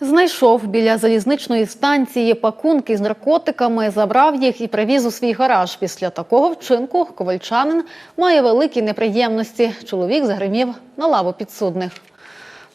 Знайшов біля залізничної станції пакунки з наркотиками, забрав їх і привіз у свій гараж. Після такого вчинку ковальчанин має великі неприємності. Чоловік загримів на лаву підсудних.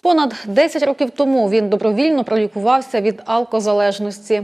Понад 10 років тому він добровільно пролікувався від алкозалежності.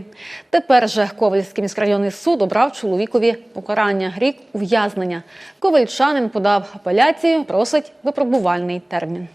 Тепер же Ковальський міськрайонний суд обрав чоловікові покарання рік ув'язнення. Ковальчанин подав апеляцію, просить випробувальний термін.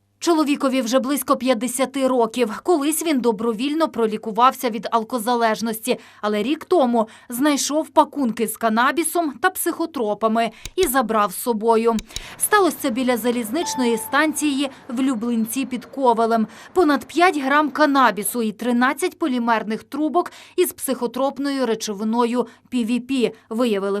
Чоловікові вже близько 50 років. Колись він добровільно пролікувався від алкозалежності, але рік тому знайшов пакунки з канабісом та психотропами і забрав з собою. Сталося біля залізничної станції в Люблинці під Ковелем. Понад 5 грам канабісу і 13 полімерних трубок із психотропною речовиною PVP виявили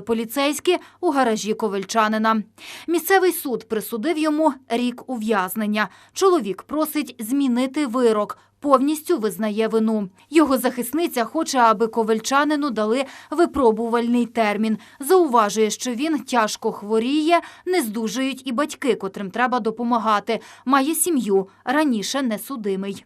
поліцейські у гаражі ковельчанина. Місцевий суд присудив йому рік ув'язнення. Чоловік просить змінити вирок. Повністю визнає вину. Його захисниця хоче, аби ковельчанину дали випробувальний термін. Зауважує, що він тяжко хворіє, не здужують і батьки, котрим треба допомагати. Має сім'ю, раніше не судимий.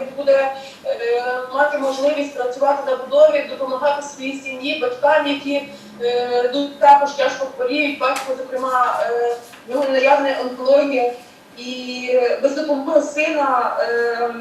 Він буде е, мати можливість працювати на будові, допомагати своїй сім'ї, батькам, які е, також тяжко хворіють. Батько, зокрема, е, в нього наявна онкологія. І без допомоги сина е,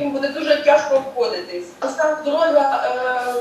їм буде дуже тяжко обходитись. Стан здоров'я е, е,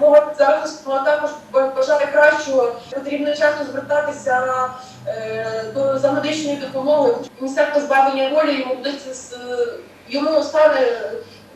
мого захисту також бажає кращого. Потрібно часто звертатися е, до за медичною допомогою. Місця позбавлення волі йому буде йому стане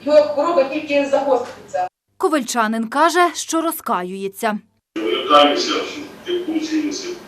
його хвороба тільки загостриться. Ковельчанин каже, що розкаюється. Вертаємося, що ти.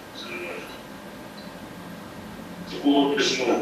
Такого письмо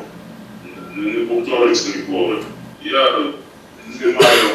не, повториться ніколи. Я не маю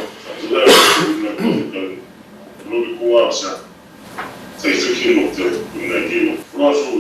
залежності від пролікувався. Та й закинув це мене діло. Прошу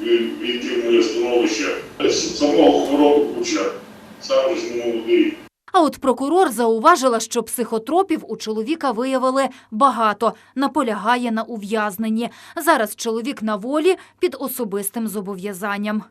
від- в моє становище. Самого хворобу почав. Сам ж молодий. А от прокурор зауважила, що психотропів у чоловіка виявили багато, наполягає на ув'язненні. Зараз чоловік на волі під особистим зобов'язанням.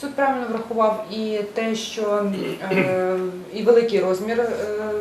Суд правильно врахував і те, що е, і великий розмір е,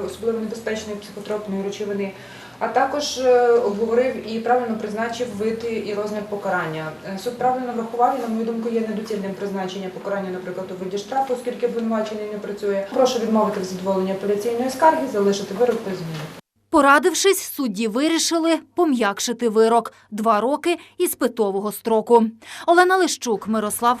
особливо небезпечної психотропної речовини, а також е, обговорив і правильно призначив вид і розмір покарання. Суд правильно врахував і, на мою думку, є недоцільним призначення покарання, наприклад, у виді штрафу, оскільки обвинувачений не працює. Прошу відмовити в задоволенні апеляційної скарги, залишити вирок без зміни. Порадившись, судді вирішили пом'якшити вирок – два роки із питового строку. Олена Лищук, Мирослав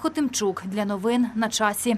Хотимчук. Для новин на часі.